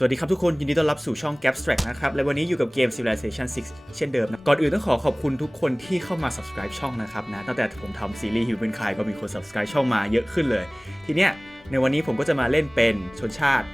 สวัสดีครับทุกคนยินดีต้อนรับสู่ช่อง Gapstrack นะครับ และวันนี้อยู่กับเกม Civilization 6 เช่นเดิมนะก่อนอื่นต้องขอขอบคุณทุกคนที่เข้ามา subscribe ช่องนะครับนะตั้งแต่ผมทำซีรีส์ฮิวเป็นใครก็มีคน subscribe ช่องมาเยอะขึ้นเลย ทีเนี้ยในวันนี้ผมก็จะมาเล่นเป็นชนชาติ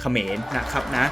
เขมรนะครับนะ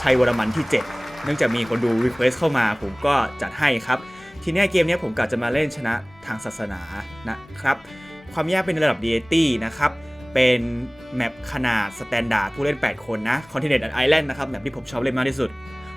ชัยวรมันที่ 7 เนื่องจากมีคนดู request เข้ามา ผมก็จัดให้ครับ ทีเนี้ยเกมเนี้ยผมกะจะมาเล่นชนะทางศาสนานะครับความยากเป็นระดับ deity นะครับ เป็นแมปขนาดสแตนดาร์ดผู้เล่น 8 คนนะ Continent and Island นะครับแมปที่ผมชอบเล่นมากที่สุด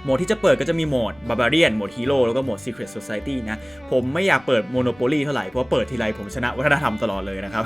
โหมดที่จะเปิดก็จะมีโหมด Barbarian โหมด Hero แล้วก็โหมด Secret Society นะ ผมไม่อยากเปิด Monopoly เท่าไหร่ เพราะว่าเปิดทีไรผมชนะวัฒนธรรมตลอดเลยนะครับ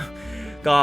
ก็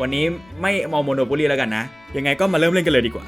วันนี้ไม่มอง Monopoly แล้วกันนะ ยังไงก็มาเริ่มเล่นกันเลยดีกว่า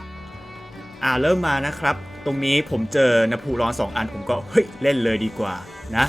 อ่าเริ่มมานะครับ ตรงนี้ผมเจอนภูร้อน2อันผมก็เฮ้ยเล่นเลยดีกว่านะ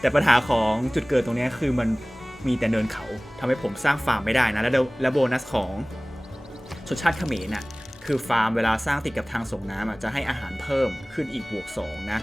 แต่ปัญหาของจุดเกิดตรงนี้คือมัน มีแต่เนินเขาทำให้ผมสร้างฟาร์มไม่ได้นะ แล้วและโบนัสของชนชาติเขมรน่ะคือฟาร์มเวลาสร้างติดกับทางส่งน้ำจะให้อาหารเพิ่มขึ้นอีกบวก2นะ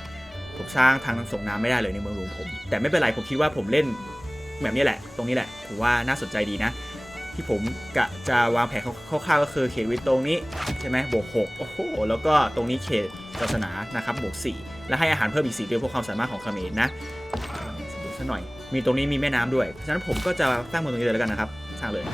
ผมสร้างทางส่งน้ำไม่ได้เลยในเมืองหลวงผม แต่ไม่เป็นไรผมคิดว่าผมเล่นแบบนี้แหละ ตรงนี้แหละผมว่าน่าสนใจดีนะ ที่ผมกะจะวางแผนคร่าวๆก็คือเขตวิทย์ตรงนี้ใช่ไหมบวก6โอ้โหแล้วก็ตรงนี้เขตศาสนานะครับบวก4และให้อาหารเพิ่มอีก4ด้วยเพราะความสามารถของเขมรนะ ซะหน่อย มีตรงนี้มีแม่น้ำด้วย เพราะฉะนั้นผมก็จะสร้างเมืองตรงนี้เลยแล้วกันนะครับ สร้างเลย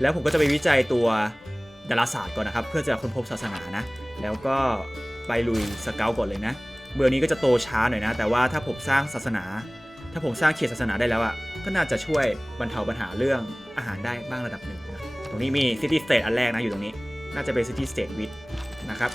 แล้วผมก็จะไปวิจัยตัวดาราศาสตร์ก่อนนะครับ เพื่อจะค้นพบศาสนานะ แล้วก็ไปลุยสเกลก่อนเลยนะ เมืองนี้ก็จะโตช้าหน่อยนะ แต่ว่าถ้าผมสร้างศาสนา ถ้าผมสร้างเขตศาสนาได้แล้วอะ่ะ ก็น่าจะช่วยบรรเทาปัญหาเรื่องอาหารได้บ้างระดับหนึ่งนะ ตรงนี้มีซิตี้สเตทอันแรกนะอยู่ตรงนี้ น่าจะเป็นซิตี้สเตทวิดนะครับ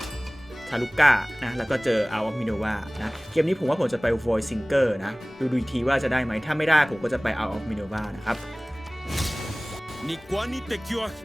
ทารุก้านะแล้วก็เจออา of มิโนวานะเกมนี้ผมว่าผมจะไป Void Singer นะดูดูอีกทีว่าจะได้ไหมถ้าไม่ได้ผมก็จะไป Out of Minova นะครับ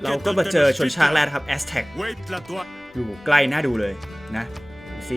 เราก็มาเจอชนชาติแรกครับ Aztec อยู่ใกล้น่าดูเลยนะดูสิ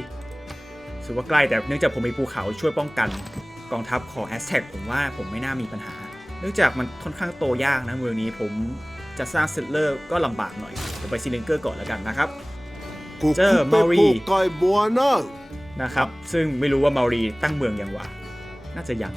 รู้สึกว่าใกล้แต่เนื่องจากผมมีภูเขาช่วยป้องกันกองทัพของ Aztec ผมว่าผมไม่น่ามีปัญหา เนื่องจากมันค่อนข้างโตยากนะเมืองนี้ผมจะสร้างเซตเลอร์ก็ลำบากหน่อยผมไปซิลิงเกอร์ก่อนแล้วกันนะครับ เจอเมารีไก่บัวเนอะนะครับ ซึ่งไม่รู้ว่าเมารีตั้งเมืองยังวะน่าจะยัง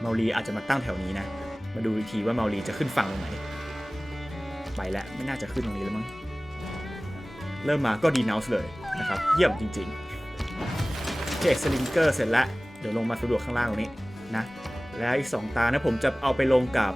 เมารีอาจจะมาตั้งแถวนี้นะ มาดูอีกทีว่าเมารีจะขึ้นฝั่งตรงไหน ไปแล้วไม่น่าจะขึ้นตรงนี้แล้วมั้ง เริ่มมาก็ดีน o วส์เลยนะครับ เยี่ยมจริงๆเจ็กสลิงเกอร์เสร็จแล้ว เดี๋ยวลงมาสำรวจข้างล่างตรงนี้นะ แล้วอีก 2 ตานะผมจะเอาไปลงกับ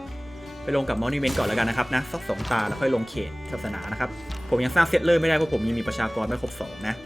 ไปลงกับมอนิเมนต์ก่อนแล้วกันนะครับนะสักสองตาแล้วค่อยลงเขตศาสนานะครับ ผมยังสร้างเซตเลอร์ไม่ได้เพราะผมยังมีประชากรไม่ครบสองนะ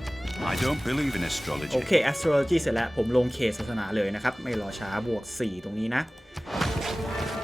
I don't believe in astrology. โอเค astrology เสร็จแล้วผมลงเขตศาสนาเลยนะครับ ไม่รอช้าบวก 4 ตรงนี้นะ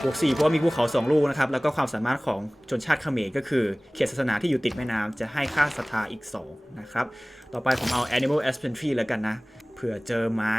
บวก 4 เพราะว่ามีภูเขา 2 ลูกนะครับ แล้วก็ความสามารถของชนชาติเขมรก็คือเขตศาสนาที่อยู่ติดแม่น้ำจะให้ค่าศรัทธาอีก 2 นะครับ ต่อไปผมเอา animal husbandry แล้วกันนะ เผื่อเจอม้า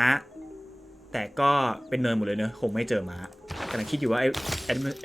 แต่ก็เป็นเนินหมดเลยเนอะคงไม่เจอม้ากำลังคิดอยู่ว่าไอ้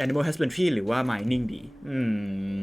animal- husbandry หรือว่า mining ดี อืม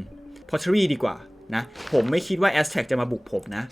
pottery ดีกว่านะ ผมไม่คิดว่า Aztec จะมาบุกผมนะ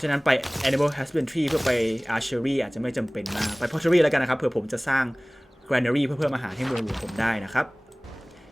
ฉะนั้นไป Animal Husbandry เพื่อไป Archery อาจจะไม่จำเป็นมาก ไป Pottery แล้วกันนะครับ เผื่อผมจะสร้าง Granary เพื่อเพิ่มอาหารให้เมืองหลวงผมได้นะครับ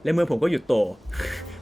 และเมืองผมก็หยุดโต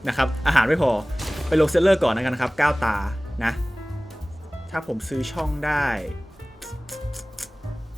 นะครับ อาหารไม่พอ ไปลงเซลเลอร์ก่อนแล้วกันนะครับ 9 ตา นะ ถ้าผมซื้อช่องได้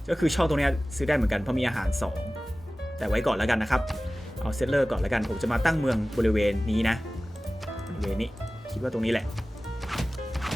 ก็คือช่องตรงเนี้ยซื้อได้เหมือนกันเพราะมีอาหาร 2 แต่ไว้ก่อนแล้วกันนะครับ เอาเซลเลอร์ก่อนแล้วกันผมจะมาตั้งเมืองบริเวณนี้นะบริเวณนี้คิดว่าตรงนี้แหละ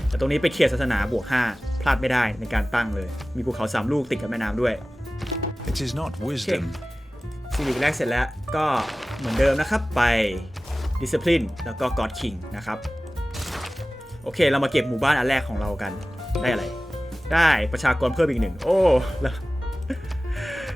แต่ตรงนี้เป็นเขตศาสนาบวก 5 พลาดไม่ได้ในการตั้งเลย มีภูเขาสามลูกติดกับแม่น้ำด้วย It is not wisdom. ซีรีส์แรกเสร็จแล้วก็เหมือนเดิมนะครับไป Discipline แล้วก็ God King นะครับ โอเคเรามาเก็บหมู่บ้านอันแรกของเรากันได้อะไร ได้ประชากรเพิ่มอีกหนึ่งโอ้แล้ว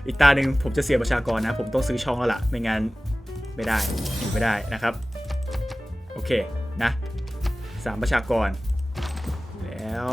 อีกตาหนึ่งผมจะเสียประชากรนะ ผมต้องซื้อช่องแล้วล่ะ ไม่งั้นไม่ได้อยู่ไม่ได้นะครับ โอเคนะสามประชากร แล้ว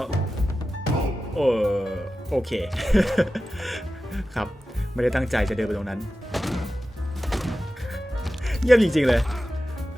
เออโอเค ครับ ไม่ได้ตั้งใจจะเดินไปตรงนั้น เยี่ยมจริง ๆ เลย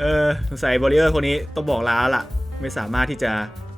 เออสงสัยบริเออร์คนนี้ต้องบอกลาล่ะ ไม่สามารถที่จะ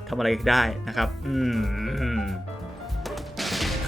ทำอะไรได้นะครับ อืม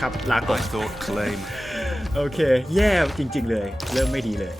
อืมครับลาก่อน I thought claim. โอเค แย่จริง ๆ เลย เริ่มไม่ดีเลย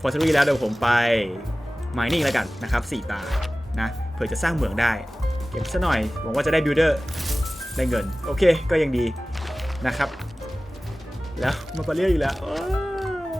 พอชรีแล้วเดี๋ยวผมไป mining แล้วกันนะครับ4ตานะเผื่อจะสร้างเหมืองได้ เก็บซะหน่อย หวังว่าจะได้ builder ได้เงิน โอเคก็ยังดีนะครับ แล้วมาปาเรียอีกแล้วอ้าว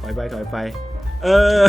ถอยไปถอยไป เออ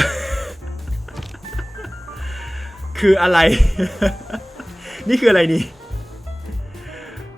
คืออะไร นี่คืออะไรนี่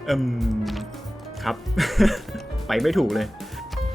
อืม ครับ ไปไม่ถูกเลย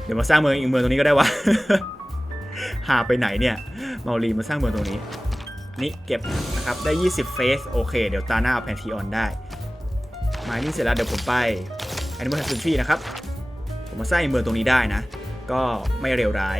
เดี๋ยวมาสร้างเมืองอีกเมืองตรงนี้ก็ได้วะ หาไปไหนเนี่ยเมารีมาสร้างเมืองตรงนี้อันนี้เก็บนะครับได้ 20 เฟสโอเค เดี๋ยวตาหน้าเอาแพนทีออนได้ มานี่เสร็จแล้วเดี๋ยวผมไป Animal Sanctuary นะครับ ผมมาสร้างเมืองตรงนี้ได้นะ ก็ไม่เร็วร้าย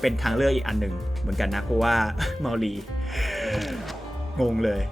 เป็นทางเลือกอีกอันหนึ่งเหมือนกันนะ เพราะว่าเมารีงงเลย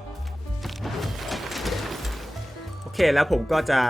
โอเคแล้วผมก็จะ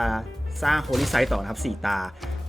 สร้าง Holy Site ต่อนะครับ 4 ตา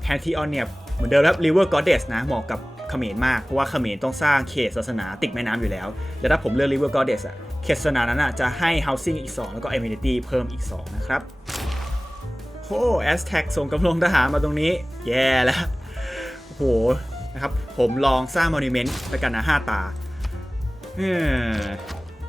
Pantheon เนี่ย เหมือนเดิมแล้ว River Goddess นะเหมาะกับเขมรมาก เพราะว่าเขมรต้องสร้างเขตศาสนาติดแม่น้ำอยู่แล้ว แล้วถ้าผมเลือก River Goddess อะเขตศาสนานั้นอะจะให้ Housing อีก 2 แล้วก็ Amenity เพิ่มอีก 2 นะครับโอ้แอสแท็กส่งกำลังทหารมาตรงนี้ แย่แล้วโอ้โหนะครับผมลองสร้าง Monument ไปกันนะ 5 ตาเออ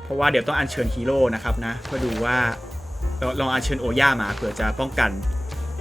เพราะว่าเดี๋ยวต้องอัญเชิญฮีโร่นะครับนะเพื่อดูว่าลองลองอัญเชิญโอย่ามาเผื่อจะป้องกัน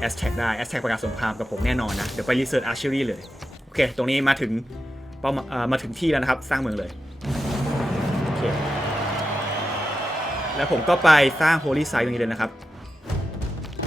แอสแท็กได้แอสแท็กประกาศสงครามกับผมแน่นอนนะ เดี๋ยวไปรีเสิร์ชอาร์เชอรี่เลย โอเค ตรงนี้มาถึงเป้ามามาถึงที่แล้วนะครับ สร้างเมืองเลย โอเค แล้วผมก็ไปสร้างโฮลี่ไซต์ตรงนี้เลยนะครับ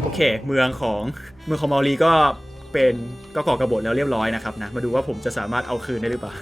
โอเค เมืองของเมืองของมารีก็เป็นก็ก่อกระบฏแล้วเรียบร้อยนะครับนะ มาดูว่าผมจะสามารถเอาคืนได้หรือเปล่า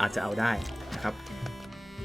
อาจจะเอาได้นะครับ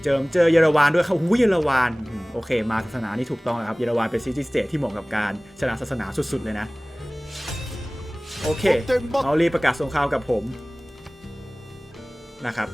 เจอเจอเยอรวานด้วยครับหูเยอรวานโอเค มาศาสนานี่ถูกต้องแล้วครับ เยอรวานเป็นซิตี้สเตทที่เหมาะกับการชนะศาสนาสุดๆเลยนะ โอเคเอารีประกาศสงครามกับผมนะครับ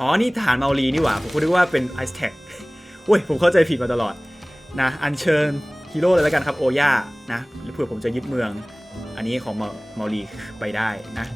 อ๋อ นี่ทหารเมารีนี่หว่า ผมก็นึกว่าเป็นไอซ์แท็กเว้ย ผมเข้าใจผิดมาตลอดนะอัญเชิญฮีโร่เลยแล้วกันครับโอย่านะเผื่อผมจะยึดเมือง อันนี้ของเมาเมารีไปได้นะ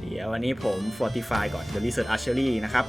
เดี๋ยววันนี้ผม fortify ก่อน The Research Archery นะครับ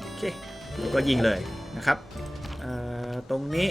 โอเคผมก็ยิงเลยนะครับเอ่อตรงนี้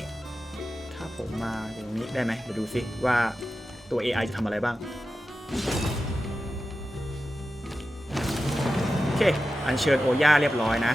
ถ้าผมมาตรงนี้ได้ไหมเดี๋ยวดูซิว่าตัว AI จะทำอะไรบ้าง โอเค อัญเชิญโอย่าเรียบร้อยนะ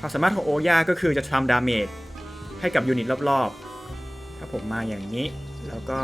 ความสามารถของโอย่าก็คือจะทำดาเมจให้กับยูนิตรอบๆ ถ้าผมมาอย่างนี้ แล้วก็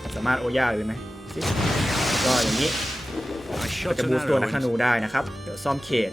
ความสามารถโอย่าเลยไหมซิก็อย่างนี้ I ก็ shot จะ an บูสต์ตัว arrow นักธ into นูได้นะครับ เดี๋ยวซ่อมเขต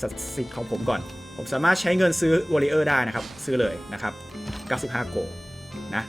ศักดิ์สิทธิ์ของผมก่อน ผมสามารถใช้เงินซื้อวอลเลเยอร์ได้นะครับ ซื้อเลยนะครับ 95 โกลนะ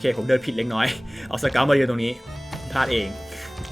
เคผมเดินผิดเล็กน้อย เอาสเกลมาเยืนตรงนี้พลาดเอง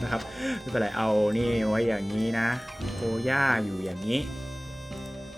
นะครับไม่เป็นไรเอานี่ไว้อย่างนี้นะโอย่าอยู่อย่างนี้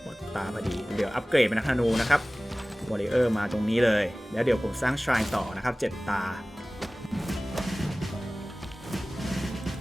หมดตาพอดี เดี๋ยวอัปเกรดเป็นนักธนูนะครับวอลเลเยอร์มาตรงนี้เลย แล้วเดี๋ยวผมสร้างชร n e ต่อนะครับ 7 ตา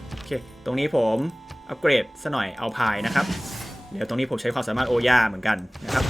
โอเคตรงนี้ผมอัปเกรดซะหน่อยเอาพายนะครับ เดี๋ยวตรงนี้ผมใช้ความสามารถโอย่าเหมือนกันนะครับ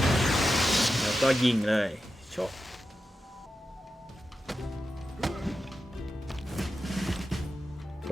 แล้วก็ยิงเลยโชะ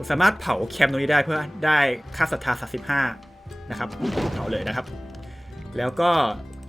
สามารถเผาแคมป์ตรงนี้ได้เพื่อได้ค่าศรัทธา35นะครับเผาเลยนะครับ แล้วก็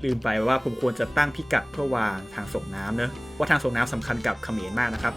ลืมไปว่าผมควรจะตั้งพิกัดเพื่อวางทางส่งน้ำเนอะว่าทางส่งน้ำสำคัญกับเขมรมากนะครับ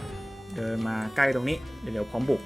เดินมาใกล้ตรงนี้เดี๋ยวพร้อมบุก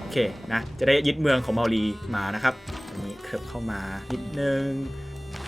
โอเคนะจะได้ยึดเมืองของเมารีมานะครับตรงนี้เคลิบเข้ามานิดนึง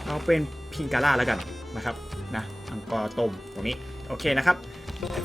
เอาเป็นพิงกาล่าแล้วกันนะครับนะอังกอร์ตมตรงนี้โอเคนะครับ โอเค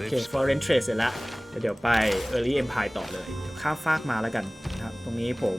lives. foreign trade เสร็จแล้วแล้วเดี๋ยวไป early empire ต่อเลยเดี๋ยวข้ามฟากมาแล้วกันนะครับ ตรงนี้ผม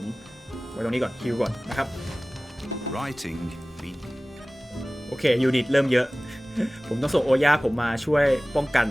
ไว้ตรงนี้ก่อนฮิวก่อนนะครับ Writing. Me. โอเคยูนิตเริ่มเยอะ ผมต้องส่งโอย่าผมมาช่วยป้องกัน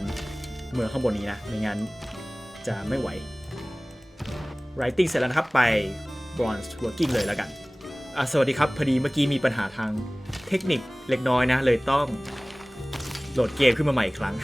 เมืองข้างบนนี้นะ ไม่งั้นจะไม่ไหว Writing เสร็จแล้วนะครับ ไป Bronze Working เลยแล้วกันอะสวัสดีครับ พอดีเมื่อกี้มีปัญหาทางเทคนิคเล็กน้อยนะ เลยต้อง โหลดเกมขึ้นมาใหม่อีกครั้ง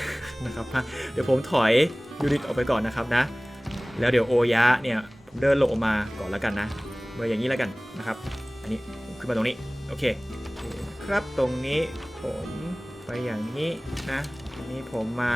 นะครับเดี๋ยวผมถอยยูนิตออกไปก่อนนะครับนะ แล้วเดี๋ยวโอยะเนี่ยผมเดินลงออกมาก่อนแล้วกันนะไว้อย่างนี้แล้วกันนะครับ อันนี้ขึ้นมาตรงนี้โอเคโอเคครับตรงนี้ผมไปอย่างนี้นะอันนี้ผมมา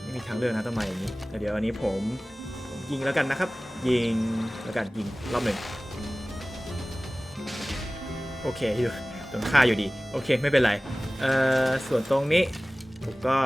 ไม่มีทางเลือกนะต้องมาอย่างนี้แต่เดี๋ยวอันนี้ผมผมยิงแล้วกันนะครับ ยิงแล้วกันยิงรอบหนึ่งโอเคอยู่ ตรงค่าอยู่ดี โอเค ไม่เป็นไร เอ่อ ส่วนตรงนี้ผมก็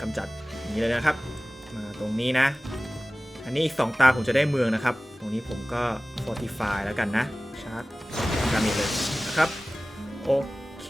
กำจัดอย่างนี้เลยนะครับ มาตรงนี้นะ อันนี้อีกสองตาผมจะได้เมืองนะครับ ตรงนี้ผมก็ fortify แล้วกันนะ ชาร์จดาเมจเลยนะครับ โอเค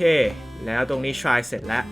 แล้วตรงนี้ try เสร็จแล้ว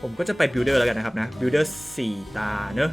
ผมก็จะไป builder แล้วกันนะครับนะ builder 4 ตาเนอะ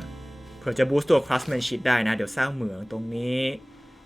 เผื่อจะ boost ตัว craftsmanship ได้นะ เดี๋ยวสร้างเหมืองตรงนี้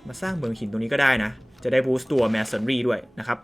มาสร้างเหมืองหินตรงนี้ก็ได้นะ จะได้บูสต์ตัว Masonry ด้วยนะครับ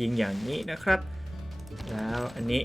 ยิงอย่างนี้นะครับ แล้วอันนี้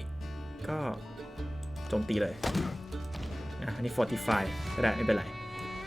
ก็โจมตีเลยอะอันนี้ Fortify ก็ได้ไม่เป็นไร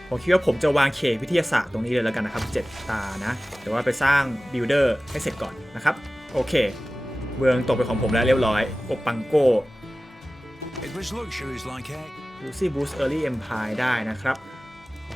ผมคิดว่าผมจะวางเขตวิทยาศาสตร์ตรงนี้เลยแล้วกันนะครับ 7 ตานะ แต่ว่าไปสร้างบิลดเออร์ให้เสร็จก่อนนะครับ โอเค เมืองตกเป็นของผมแล้วเรียบร้อยโอปังโก It was luxuries like egg. ลูซี่บูสเออร์ลี่เอ็มพายได้นะครับ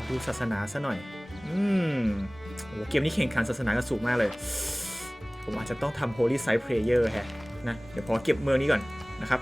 ดูศาสนาซะหน่อย อืมโอ้เกมนี้แข่งขันศาสนากันสูงมากเลย ผมอาจจะต้องทำ Holy Site Prayer แฮะนะเดี๋ยวพอเก็บเมืองนี้ก่อนนะครับ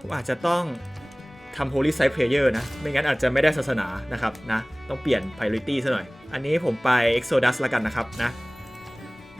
ผมอาจจะต้องทำ Holy Site Prayer นะ ไม่งั้นอาจจะไม่ได้ศาสนานะครับนะต้องเปลี่ยน Priority ซะหน่อย อันนี้ผมไป Exodus ล้วกันนะครับนะ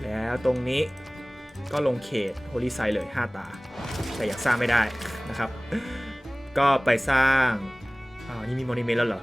แล้วตรงนี้ก็ลงเขต Holy Site เลย 5 ตา แต่อยากสร้างไม่ได้นะครับ ก็ไปสร้างอ่านี่มี Monument แล้วเหรอ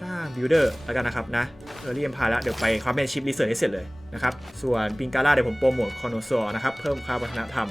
สร้าง Builder แล้วกันนะครับนะ Early Empire แล้ว เดี๋ยวไป Craftsmanship Research ให้เสร็จเลยนะครับ ส่วนปิงกา a าเดี๋ยวผมโปรโมท c o n o s o r นะครับ เพิ่มค่าวัฒนธรรม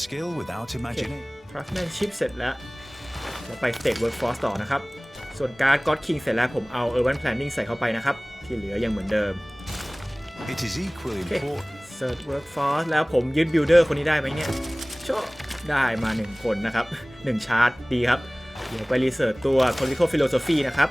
Skill without imagining. Craftsmanship เสร็จแล้วเดี๋ยวไป State Workforce ต่อนะครับ ส่วนการ์ด God King เสร็จแล้วผมเอา Urban Planning ใส่เข้าไปนะครับ ที่เหลือยังเหมือนเดิม It is equally Okay. important. Search Workforce แล้วผมยึด Builder คนนี้ได้ไหมเนี่ยโชได้มา 1 คนนะครับ 1 ชาร์ตดีครับ เดี๋ยวไปรีเสิร์ชตัว Political Philosophy นะครับ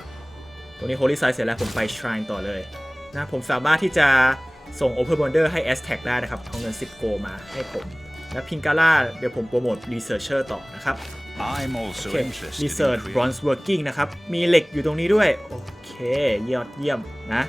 ตัวนี้ Holy Site เสร็จแล้วผมไป Shrine ต่อเลยนะผมสามารถที่จะส่ง Open Wonder ให้ Aztec ได้นะครับ เอาเงิน 10 โกมาให้ผม และพิงกา a าเดี๋ยวผมโปรโมท Researcher ต่อนะครับ I'm also โอเค interested Research in creating Bronze Working นะครับ มีเหล็กอยู่ตรงนี้ด้วย โอเค ยอดเยี่ยมนะ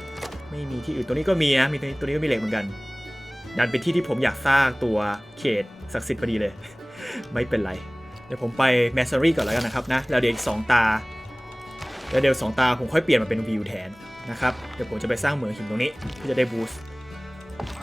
ไม่มีที่อื่นตัวนี้ก็มีนะ มีตัวนี้ตัวนี้ก็มีเหล็กเหมือนกัน ดันเป็นที่ที่ผมอยากสร้างตัวเขตศักดิ์สิทธิ์พอดีเลย ไม่เป็นไร เดี๋ยวผมไป m a s o r y ก่อนแล้วกันนะครับนะแล้วเดี๋ยวอีก2ตา แล้วเดี๋ยว2ตาผมค่อยเปลี่ยนมาเป็นวิวแทนนะครับ เดี๋ยวผมจะไปสร้างเหมืองหินตรงนี้ที่จะได้บูสต์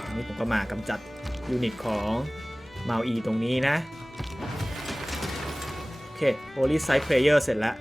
อันนี้ผมก็มากำจัดยูนิตของมาอีตรงนี้นะ โอเค Holy Site Prayer เสร็จแล้ว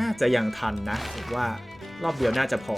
น่าจะยังทันนะผมว่ารอบเดียวน่าจะพอ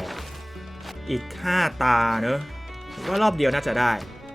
อีก 5 ตาเนอะผมว่ารอบเดียวน่าจะได้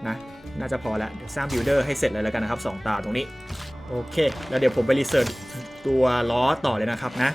นะ น่าจะพอแล้ว เดี๋ยวสร้างบิลดเออร์ให้เสร็จเลยแล้วกันนะครับ 2 ตาตรงนี้ โอเค แล้วเดี๋ยวผมไปรีเสิร์ชตัวล้อต่อเลยนะครับนะ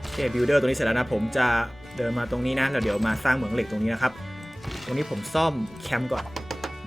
โอเคบิลดเออร์ตัวนี้เสร็จแล้วนะ ผมจะเดินมาตรงนี้นะแล้วเดี๋ยวมาสร้างเหมืองเหล็กตรงนี้นะครับ ตรงนี้ผมซ่อมแคมป์ก่อน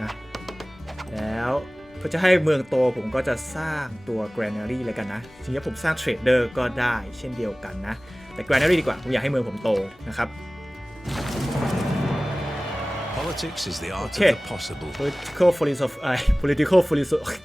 นะ แล้วเพื่อจะให้เมืองโตผมก็จะสร้างตัว granary เลยกันนะจริงๆผมสร้างเทรดเดอร์ก็ได้เช่นเดียวกันนะ แต่ granary ดีกว่า ผมอยากให้เมืองผมโตนะครับ Politics is the art Okay. of the possible. political philosophy เอ่อ political philosophy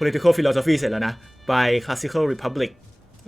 political philosophy เสร็จแล้วนะไป classical republic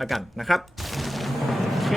ล้วกันนะครับ โอเค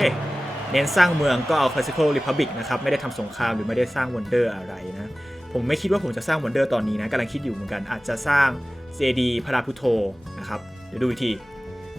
เน้นสร้างเมืองก็เอา classical republic นะครับ ไม่ได้ทำสงครามหรือไม่ได้สร้าง wonder อะไรนะ ผมไม่คิดว่าผมจะสร้าง wonder ตอนนี้นะกำลังคิดอยู่เหมือนกัน อาจจะสร้าง JD พระราพุโทนะครับ เดี๋ยวดูอีกที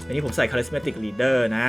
อันนี้ผมใส่ charismatic leader นะ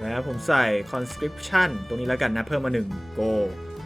แล้วผมใส่ conscription ตรงนี้แล้วกันนะ เพิ่มมา 1 go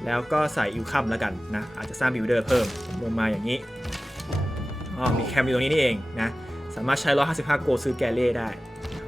แล้วก็ใส่ income แล้วกันนะ อาจจะสร้าง builder เพิ่มลงมาอย่างนี้ อ๋อ มีแคมป์อยู่ตรงนี้นี่เองนะ สามารถใช้ 155 โกซื้อแกเล่ได้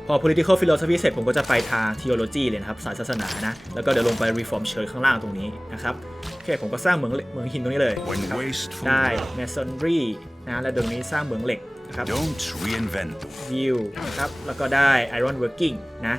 พอ political philosophy เสร็จผมก็จะไปทาง theology เลยนะครับ สายศาสนานะ แล้วก็เดี๋ยวลงไป reform church ข้างล่างตรงนี้นะครับ โอเค ผมก็สร้างเหมืองเหล็กเหมืองหินตรงนี้เลย When นะครับ wasteful, ได้ masonry นะ แล้วตรงนี้สร้างเหมืองเหล็กนะครับ don't reinvent the view นะครับ แล้วก็ได้ iron working นะ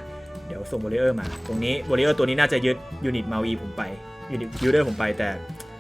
เดี๋ยวส่ง warrior มา ตรงนี้ warrior ตัวนี้น่าจะยึดยูนิตมาวีผมไปยูนิต builder ผมไปแต่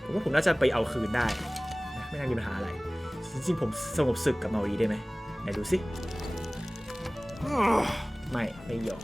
ผมว่าผมน่าจะไปเอาคืนได้นะไม่น่ามีปัญหาอะไร จริงๆผมสงบศึกกับมาวีได้ไหม ไหนดูสิไม่ไม่ยอม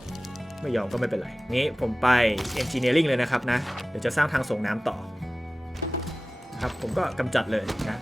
ไม่ยอมก็ไม่เป็นไร นี้ผมไป engineering เลยนะครับนะ เดี๋ยวจะสร้างทางส่งน้ำต่อ ครับผมก็กำจัดเลยนะ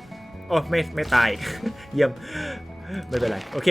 โอ้ไม่ไม่ตาย เยี่ยม ไม่เป็นไร โอเค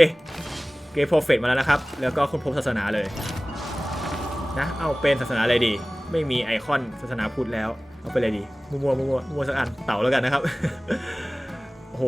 เกร p โ o รเฟตมาแล้วนะครับ แล้วก็คุณพบศาสนาเลย นะ เอาเป็นศาสนาอะไรดี ไม่มีไอคอนศาสนาพุทธแล้ว เอาไปเลยดี มัวมัวมัวมัวสักอันเต่าแล้วกันนะครับ โอ้โห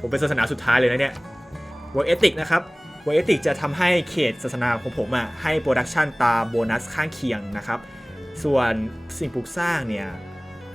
ผมเป็นศาสนาสุดท้ายเลยนะเนี่ย work ethic นะครับ work ethic จะทำให้เขตศาสนาของผมอะให้โปรดักชันตามโบนัสข้างเคียงนะครับ ส่วนสิ่งปลูกสร้างเนี่ย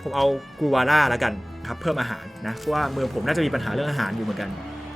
ผมเอากรูวาร่าแล้วกันครับเพิ่มอาหารนะ เพราะว่าเมืองผมน่าจะมีปัญหาเรื่องอาหารอยู่เหมือนกัน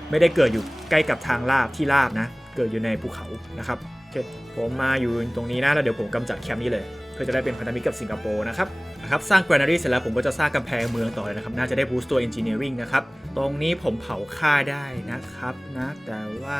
ไม่ได้เกิดอยู่ใกล้กับทางลาบที่ลาบนะ เกิดอยู่ในภูเขานะครับโอเคผมมาอยู่ตรงนี้นะแล้วเดี๋ยวผมกำจัดแคมป์นี้เลย เพื่อจะได้เป็นพันธมิตรกับสิงคโปร์นะครับนะครับสร้าง granary เสร็จแล้วผมก็จะสร้างกำแพงเมืองต่อเลยนะครับ น่าจะได้ boost ตัว engineering นะครับ ตรงนี้ผมเผาค่าได้นะครับนะแต่ว่า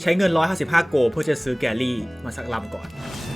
ใช้เงิน 155 โก เพื่อจะซื้อแกลลี่มาสักลำก่อน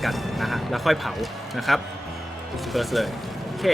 กันนะฮะแล้วค่อยเผานะครับเฟิร์สเลยโอเค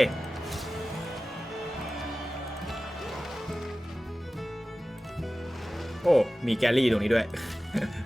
โอ้มีแกลลี่ตรงนี้ด้วย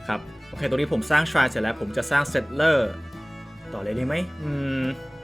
ครับโอเคตรงนี้ผมสร้างชรายเสร็จแล้วผมจะสร้างเซตเลอร์ ต่อเลยได้ไหมอืม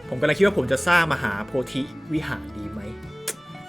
ผมกำลังคิดว่าผมจะสร้างมหาโพธิวิหารดีไหม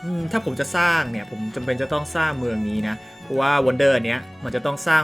อืมถ้าผมจะสร้างเนี่ยผมจำเป็นจะต้องสร้างเมืองนี้นะเพราะว่าวันเดอร์เนี้ยมันจะต้องสร้าง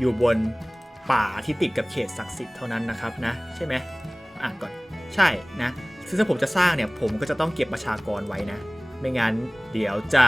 อยู่บนป่าที่ติดกับเขตศักดิ์สิทธิ์เท่านั้นนะครับนะใช่ไหมอ่านก่อนใช่นะซึ่งถ้าผมจะสร้างเนี่ยผมก็จะต้องเก็บประชากรไว้นะ ไม่งั้นเดี๋ยวจะ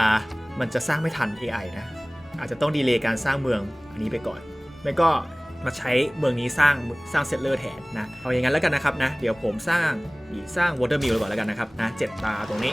มันจะสร้างไม่ทัน AI นะอาจจะต้องดีเลย์การสร้างเมืองอันนี้ไปก่อน ไม่ก็ มาใช้เมืองนี้สร้างสร้างเซตเลอร์แทนนะเอาอย่างนั้นแล้วกันนะครับนะเดี๋ยวผมสร้างอีสร้างวอเตอร์มิลก่อนแล้วกันนะครับนะเจ็ดตาตรงนี้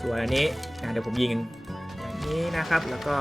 ส่วนอันนี้นะเดี๋ยวผมยิงอย่างนี้นะครับแล้วก็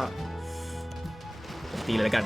ตีเลยแล้วกัน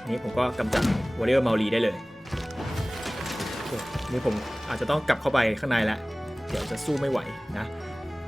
อันนี้ผมก็กำจัดวอเตอร์มารีได้เลยนี่ผมอาจจะต้องกลับเข้าไปข้างในแล้วเดี๋ยวจะสู้ไม่ไหวนะ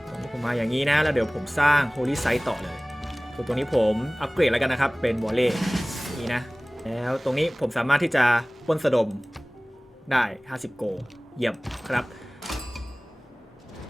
ตรงนี้ผมมาอย่างนี้นะ แล้วเดี๋ยวผมสร้าง Holy Site ต่อเลยส่วนตรงนี้ผมอัปเกรดแล้วกันนะครับ เป็นวอลเล่นี่นะ แล้วตรงนี้ผมสามารถที่จะปล้นสะดมได้ 50 โก เยี่ยมครับ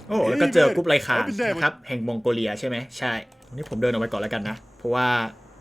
โอ้แล้วก็เจอกรุ๊ปไลคานนะครับ แห่งมองโกเลียใช่ไหมใช่ ตรงนี้ผมเดินออกไปก่อนแล้วกันนะ เพราะว่า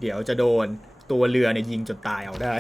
เดี๋ยวจะโดนตัวเรือเนี่ยยิงจนตายเอาได้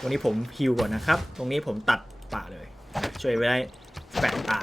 ตรงนี้ผมฮิวก่อนนะครับ ตรงนี้ผมตัดป่าเลย ช่วยไว้ได้แปดตา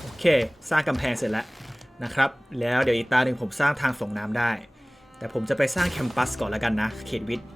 โอเค สร้างกำแพงเสร็จแล้วนะครับ แล้วเดี๋ยวอีกตาหนึ่งผมสร้างทางส่งน้ำได้ แต่ผมจะไปสร้างแคมปัสก่อนแล้วกันนะ เขตวิทย์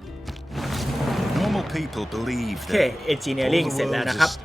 Normal people believe โอเค that เอนจิเนียริง all the เสร็จแล้ว world นะครับ is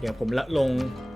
เดี๋ยวผมละลง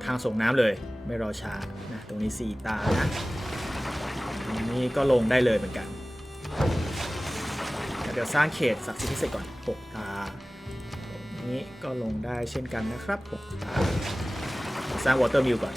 ทางส่งน้ำเลย ไม่รอช้านะตรงนี้ 4 ตานะตรงนี้ก็ลงได้เลยเหมือนกัน เดี๋ยวสร้างเขตศักดิ์สิทธิ์พิเศษก่อน 6 ตาตรงนี้ก็ลงได้เช่นกันนะครับ 6 ตา สร้างวอเตอร์มิลก่อน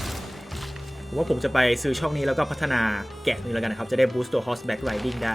ผมว่าผมจะไปซื้อช่องนี้แล้วก็พัฒนาแกะนี้แล้วกันนะครับ จะได้บูสต์ตัว horseback riding ได้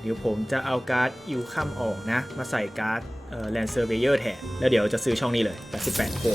เดี๋ยวผมจะเอาการ์ดอิวคัมออกนะ มาใส่การ์ดเอ่อ land surveyor แทน แล้วเดี๋ยวจะซื้อช่องนี้เลย88โก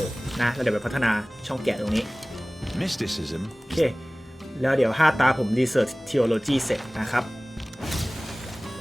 นะ แล้วเดี๋ยวไปพัฒนาช่องแกะตรงนี้ mysticism โอเค แล้วเดี๋ยว 5 ตาผม research theology เสร็จนะครับ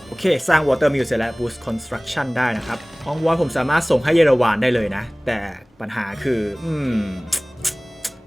โอเค สร้าง water mill เสร็จแล้ว boost construction ได้นะครับอองวอยผมสามารถส่งให้เยอรวานได้เลยนะ แต่ปัญหาคือ อืม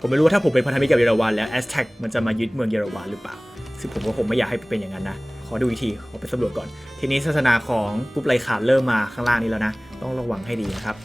ผมไม่รู้ว่าถ้าผมเป็นพันธมิตรกับเยอรวานแล้ว a z t e c มันจะมายึดเมืองเยอรวานหรือเปล่า ซึ่งผมก็คงไม่อยากให้เป็นอย่างนั้นนะ ขอดูอีกที ขอไปสำรวจก่อน ทีนี้ศาสนาของกรุ๊ปไลคาเริ่มมาข้างล่างนี้แล้วนะ ต้องระวังให้ดีนะครับ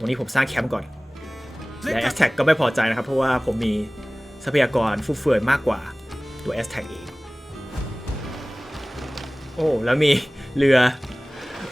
วันนี้ผมสร้างแคมป์ก่อน และ a z t e c ก็ไม่พอใจนะครับ เพราะว่าผมมีทรัพยากรฟุ่มเฟือยมากกว่าตัว a z t e c เอง โอ้ แล้วมีเรือ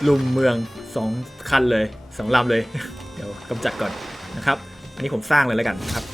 ลุมเมือง 2 คันเลย 2ลำเลย เดี๋ยวกำจัดก่อนนะครับ อันนี้ผมสร้างเลยแล้วกันนะครับ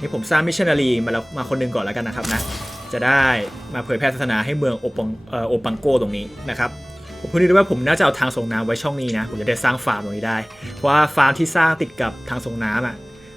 นี่ผมสร้างมิชชันนารีมาแล้วมาคนหนึงก่อนแล้วกันนะครับนะจะได้มาเผยแพร่ศาสนาให้เมืองโอปังเอ่อโอปังโกตรงนี้นะครับผมพูดได้ว่าผมน่าจะเอาทางส่งน้ำไว้ช่องนี้นะผมจะได้สร้างฟาร์มตรงนี้ได้ เพราะว่าฟาร์มที่สร้างติดกับทางส่งน้ำอะ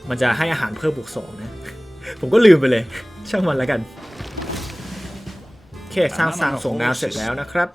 มันจะให้อาหารเพิ่มบวกสองนะผมก็ลืมไปเลย ช่างมันแล้วกันโอเคสร้างทางส่งน้ำเสร็จแล้วนะครับ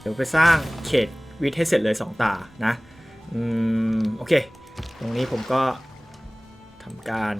เดี๋ยวไปสร้างเขตวิทย์ให้เสร็จเลย 2 ตานะอืมโอเค ตรงนี้ผมก็ทำการ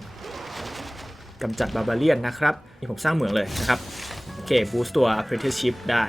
กำจัดบาบาเลียนนะครับนี่ผมสร้างเหมืองเลยนะครับโอเคบูสต์ตัว apprenticeship ได้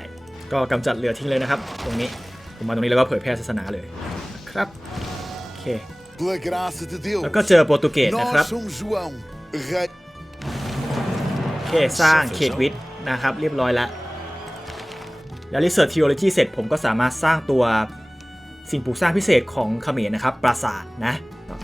ก็กำจัดเรือทิ้งเลยนะครับ ตรงนี้ผมมาตรงนี้แล้วก็เผยแพร่ศาสนาเลยนะครับโอเค Pela graça de Deus, แล้วก็เจอโปรตุเกสนะครับ nós somos João, rei. โอเคสร้างเขตวิทย์นะครับเรียบร้อยแล้วแล้ว Research Theology เสร็จผมก็สามารถสร้างตัวสิ่งปลูกสร้างพิเศษของเขมรนะครับ ปราสาทนะ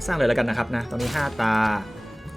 สร้างเลยแล้วกันนะครับนะ ตอนนี้ 5 ตา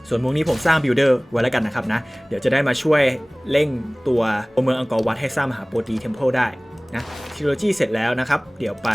ส่วนมุมนี้ผมสร้าง Builder ไว้แล้วกันนะครับนะ เดี๋ยวจะได้มาช่วยเร่งตัวเมืองอังกอร์วัดให้สร้างมหาโปรตีเทมเพลได้นะ Theology เสร็จแล้วนะครับ เดี๋ยวไป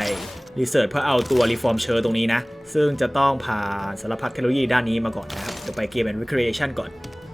Research เพื่อเอาตัว Reform Church ตรงนี้นะ ซึ่งจะต้องผ่านสารพัดเทคโนโลยีด้านนี้มาก่อนนะครับ เดี๋ยวไปเกม and Recreation ก่อน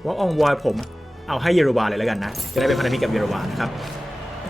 ว่าองวอยผมเอาให้เยอรวาเลยแล้วกันนะ จะได้เป็นพันธมิตรกับเยอรวานะครับ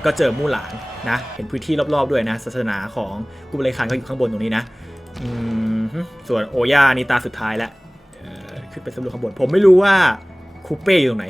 ก็เจอมู่หลานนะ เห็นพื้นที่รอบๆด้วยนะ ศาสนาของกุบเลคานก็อยู่ข้างบนตรงนี้นะส่วนโอย่านี่ตาสุดท้ายแล้ว ขึ้นไปสำรวจข้างบน ผมไม่รู้ว่าคูเป้อยู่ตรงไหน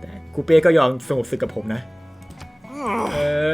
แต่คูเป้ก็ยอมสงบศึกกับผมนะ เออ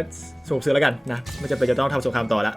สงบศึกแล้วกันนะไม่จำเป็นจะต้องทำสงครามต่อละ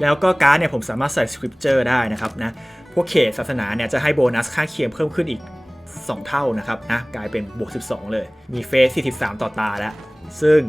แล้วก็การ์ดเนี่ยผมสามารถใส่สคริปเจอร์ได้นะครับนะ พวกเขตศาสนาเนี่ยจะให้โบนัสข้างเคียงเพิ่มขึ้นอีก 2 เท่านะครับนะกลายเป็นบวก 12 เลย มีเฟส 43 ต่อตาแล้ว ซึ่ง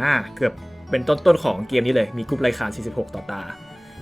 อ่าเกือบเป็นต้นๆของเกมนี้เลย มีกรุ๊ปไรคาน46 ต่อตา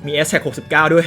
มี s t a g 69 ด้วย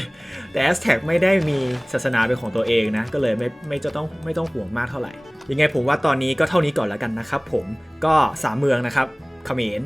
แต่ s t a g ไม่ได้มีศาสนาเป็นของตัวเองนะ ก็เลยไม่ไม่จะต้องไม่ต้องห่วงมากเท่าไหร่ ยังไงผมว่าตอนนี้ก็เท่านี้ก่อนแล้วกันนะครับผมก็ 3 เมืองนะครับเขมร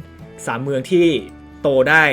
สามเมืองที่โตได้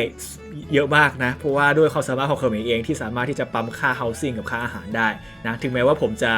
เยอะมากนะ เพราะว่าด้วยความสามารถของเขมรเองที่สามารถที่จะปั๊มค่า housing กับค่าอาหารได้นะถึงแม้ว่าผมจะ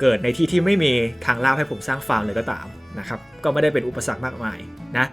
เกิดในที่ที่ไม่มีทางลาบให้ผมสร้างฟาร์มเลยก็ตามนะครับก็ไม่ได้เป็นอุปสรรคมากมายนะ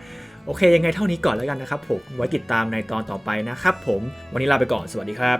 โอเค ยังไงเท่านี้ก่อนแล้วกันนะครับผมไว้ติดตามในตอนต่อไปนะครับผมวันนี้ลาไปก่อนสวัสดีครับ